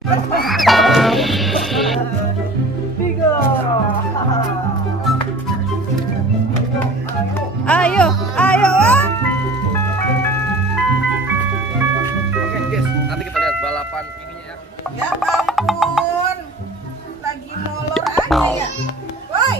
Ayo, ayo. Oke guys, nanti kita lihat balapan ininya ya. Ya ampun. Lagi molor aja ya. Woi.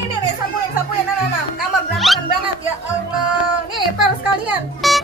Ini nih sapuin, sapuin nah, nah. Kamar berantakan banget ya Allah. Nih, per sekalian.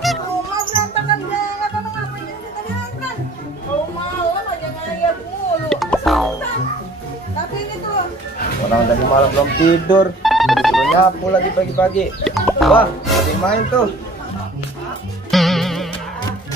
Orang tadi malam belum tidur, jadi suruh nyapu lagi pagi-pagi. Wah, yang main tuh.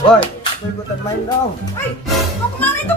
Woi, aku ikutan main dong. Woi, mau ke mana itu?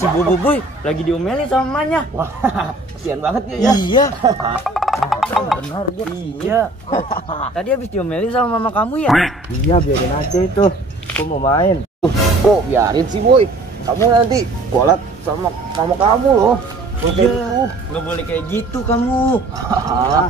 Si Bobo Boy lagi diomelin sama mamanya. Wah, kasihan banget dia ya. Iya. Benar dia. Iya. Tadi habis diomelin sama mama kamu ya? Iya, biarin aja itu. Aku mau main. Uh, kok biarin sih, boy. Kamu nanti kolak sama mama kamu loh. Iya. Nggak boleh kayak gitu kamu. Ah,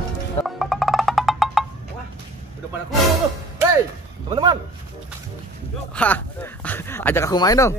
Udah pada kumpul tuh. Hey, teman-teman. Hah, ajak aku main dong.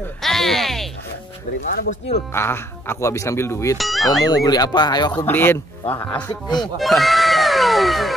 dari mana bos Jil? Ah, aku habis ngambil duit. Kamu mau beli apa? Ayo aku beliin. Wah, asik nih.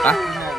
Hah?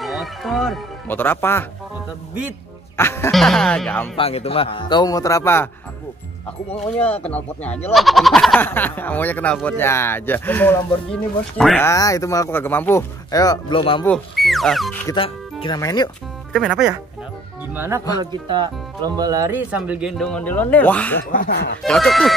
Motor. Motor apa? Motor beat. Gampang itu mah. Kamu motor apa? Aku aku maunya kenal potnya aja lah. Maunya kenal potnya aja. Aku mau Lamborghini bos. Ah, itu mah aku kagak mampu. Ayo, belum mampu. Ah, kita kita main yuk. Kita main apa ya? Gimana kalau kita lomba lari sambil gendong ondel-ondel? Wah, cocok tuh.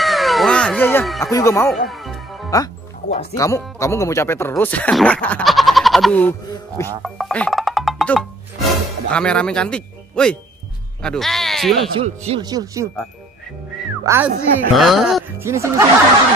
Wah, iya iya, aku juga mau. Hah? Asik. Kamu kamu nggak mau capek terus? Aduh. Wih, eh, itu kameramen cantik. Woi. Aduh, siul, siul, siul, siul, siul. Asik. Sini, sini, sini, sini, sini.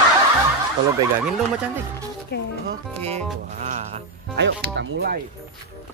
Tolong pegangin dong, Mbak cantik. Oke. Oke, wah. Ayo kita mulai.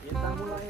Kita mulai.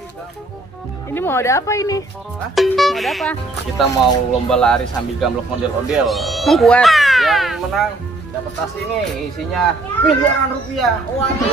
Ini mau ada apa ini? Hah? Mau ada apa? Kita mau lomba lari sambil gamblok ondel-ondel. Mau kuat. Yang menang dapat tas ini isinya miliaran rupiah. Waduh.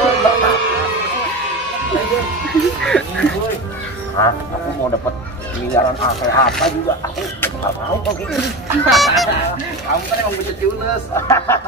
Hah? Aku mau dapat miliaran apa apa juga. Aku nggak mau kok gitu. Kamu kan emang bocah Yunus.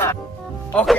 Oke.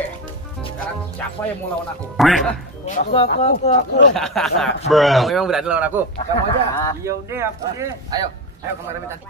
Sekarang siapa yang mau lawan aku? Aku, aku, aku, aku. Kamu emang berani lawan aku? Kamu aja. Iya udah, aku deh. Ayo, ayo cantik.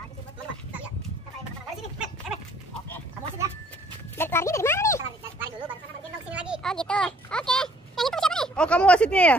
Dan larinya dari mana nih? Lari dulu baru sana bergendong sini lagi. Oh gitu. Oke. Yang itu siapa nih? Oh, kamu wasitnya ya?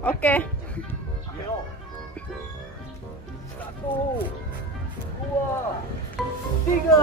Oke. Satu, tiga.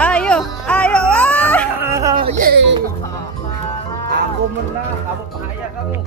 Ayo, ayo. ah. Aku menang, kamu bahaya kamu.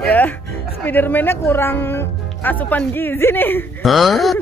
Ya, Spiderman-nya kurang asupan gizi nih. Oh,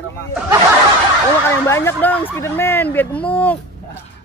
makan yang banyak dong Spiderman biar gemuk.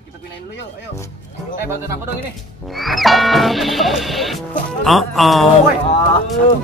Kita pindahin dulu yuk, ayo. Eh, bantuin aku dong ini. Aduh,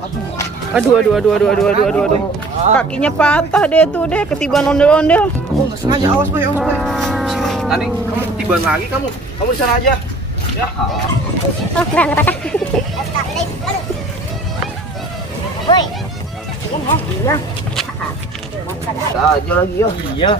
aduh, aduh, aduh, aduh, aduh, aduh, aduh. Kakinya patah deh tuh deh ketiban ondel-ondel. Aku nggak sengaja, awas boy, awas boy. Nanti kamu tiban lagi kamu. Kamu di sana aja. Ya. Oh, enggak, enggak patah. Aduh. Ya, diam. Kita aja lagi yo. Iya.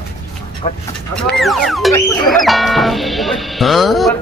Waduh,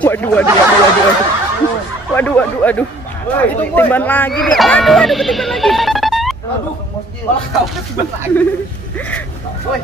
waduh, waduh, waduh, waduh. Waduh, waduh, waduh. Ketiban lagi dia. Aduh, aduh, ketiban lagi. Malah kamu tiban lagi. Boy,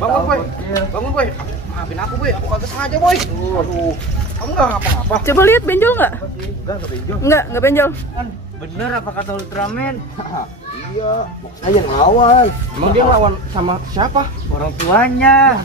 bangun boy. Bangun boy. Maafin aku boy, aku kagak sengaja boy. Aduh. Kamu nggak ngapa-ngapa. Coba lihat benjol nggak? Enggak, enggak benjol. Enggak, enggak benjol. Bener apa kata Ultraman? Iya. Ayo ngelawan. Emang dia lawan sama siapa? Orang tuanya.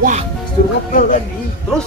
Wah, suruh ngepel tadi. Terus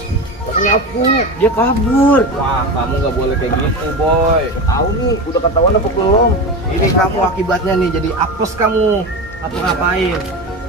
nyapu. Dia kabur. Wah, kamu nggak boleh kayak gitu, boy. Tahu nih, udah ketahuan apa belum? Ini kamu akibatnya nih jadi apes kamu. Apa ngapain?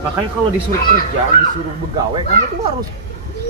Makanya kalau disuruh kerja, disuruh begawe, kamu tuh harus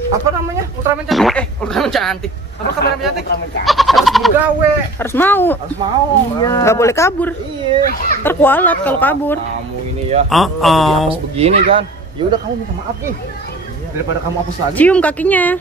apa namanya? Ultraman cantik. Eh, Ultraman cantik. Apa kameramen cantik? Harus begawe, Harus mau. harus mau. Iya. Nggak boleh kabur. Iya. Terkualat kalau kabur. Kamu ini ya. Uh -oh. apes begini kan. Ya udah kamu minta maaf nih. Daripada kamu apes lagi. Cium kakinya.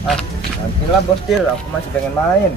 Ah, nantilah bos Cil, aku masih pengen main.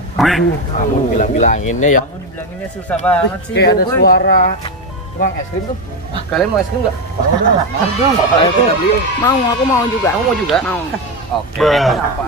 Kamu bilang-bilanginnya ya. Kamu dibilanginnya susah banget sih. Kayak ada suara tukang es krim tuh. Ah, kalian mau es krim nggak? Mau dong. Mau dong. Ayo kita beli. Mau, aku mau juga. Kamu mau juga? Mau. Oke. Apa?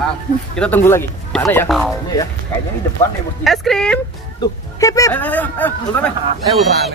Kita tunggu lagi. Mana ya? Ini ya. Kayaknya di depan deh. Es krim. Tuh. Hip hip. Ayo, ayo, ayo. Ultraman. Eh, Ultraman.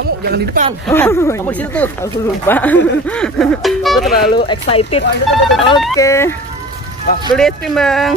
Kamu jangan di depan. Kamu di situ tuh. Aku lupa. Aku terlalu excited. Oke. Beli es krim, Bang.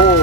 Oh.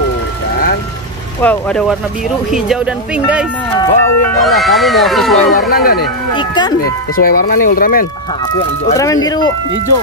Wow, ada warna biru, hijau, dan pink, guys. Wow, yang mana? Kamu mau sesuai warna nggak nih? Ikan. Nih, sesuai warna nih Ultraman. Aku yang hijau. Ultraman biru. Hijau.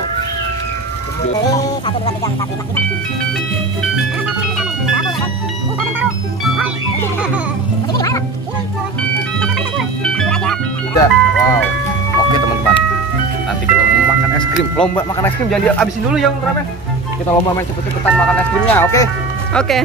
Udah. Wow. Oke, teman-teman. Nanti kita mau makan es krim. Lomba makan es krim jangan dihabisin dulu ya Ultraman. Kita lomba main cepet-cepetan makan es krimnya, oke? Oke.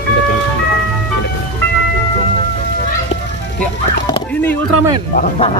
Pindah, pindah, Pindah, pindah. Ya, ini Ultraman.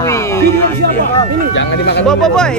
Wih. Jangan dimakan Bobo boy.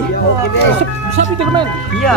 Sapi Ultraman. Iya.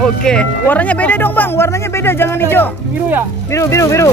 Oke. Warnanya beda dong, Bang. Warnanya beda, jangan hijau. Biru ya? Biru, biru, biru.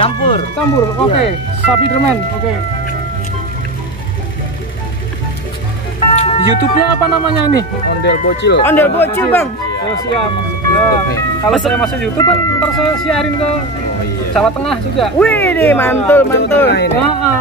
Campur. Campur, oke. Sapi Derman, oke. Di YouTube-nya apa namanya ini? Ondel bocil. Ondel bocil, Bang. Oh, siap. Ya. Kalau saya masuk YouTube kan ntar saya siarin ke Oh iya. Jawa Tengah juga. Wih, deh, mantul, mantul. Ah, ah.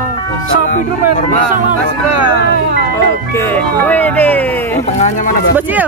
Sapi. Sama. Makasih, Bang. Oke. Wih, deh. Tengahnya mana, Bang? Bocil.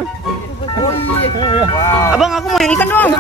Abang, aku mau yang ikan dong.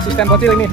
Asisten bocil ini.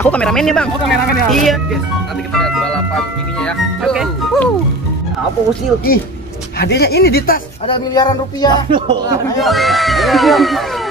Aku kameramennya, Bang. Oh, kameramen ya. Iya. Guys, nanti kita lihat balapan ininya ya. Oke. Go. Apa bos Cil? Ih, hadiahnya ini di tas. Ada miliaran rupiah. Ayo, ayo,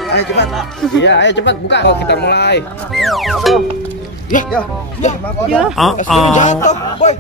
ayo cepat. Iya, ayo cepat buka. Oh, kita mulai. Ya, ya, Ya. Es krim jatuh, boy.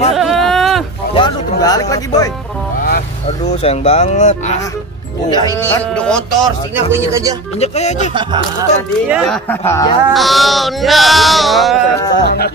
Ya. Waduh, terbalik lagi, boy. Aduh, sayang banget. Ah, udah ini udah kotor. Sini aku injek aja. Injek aja aja. Kotor. Ya. Oh no.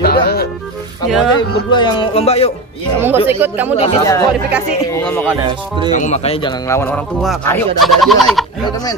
Yaudah. Kamu Ya. aja berdua yang lomba yuk. Kamu nggak usah ikut, kamu didiskualifikasi. Aku nggak makan es krim. Kamu makanya jangan ngelawan orang tua. Ayo, ada ada aja. Ayo, teman.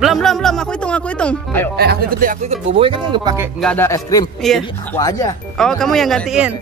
Belum, belum, belum. Aku hitung, aku hitung. Ayo, eh aku ikut deh, aku ikut. Boboy kan nggak pakai nggak ada es krim. Iya. Jadi aku aja. Oh, kamu yang gantiin.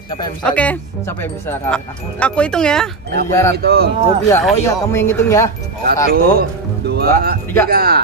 Oke. Siapa yang bisa aku? Aku hitung ya. Miliaran itu. Rupiah. Oh iya, kamu yang hitung ya. Satu, dua, tiga.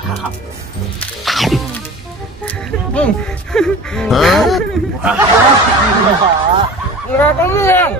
Enggak kamu yang.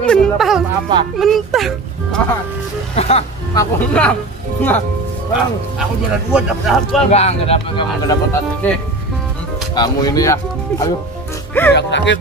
Mental. Mental. Aku enggak. Enggak. Aku juara dua dapat apa? Enggak, enggak dapat enggak dapat ini. Kamu ini ya. Ayo. Sakit.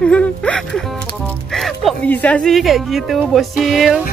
Kok bisa sih kayak gitu, Bosil?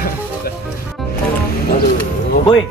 Boy,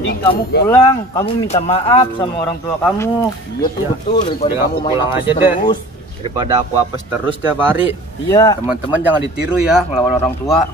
mending kamu pulang. Kamu minta maaf sama orang tua kamu. Iya tuh betul daripada Jangan kamu aku main pulang aja deh. terus. Daripada aku apes terus tiap hari. Iya, Teman-teman jangan ditiru ya ngelawan orang tua.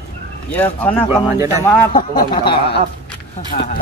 iya, karena kamu aja minta deh. maaf. Aku mau minta maaf.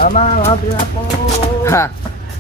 Mama, maafin aku.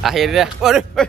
Akhirnya, waduh, eh,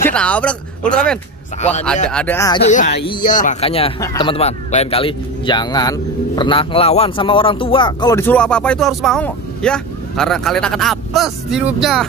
dia nabrak Ultraman. Wah, ada ada aja ya. iya. Makanya, teman-teman, lain kali jangan pernah ngelawan sama orang tua. Kalau disuruh apa-apa itu harus mau, ya. Karena kalian akan apes di hidupnya.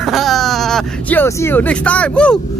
you, see you next time. Woo!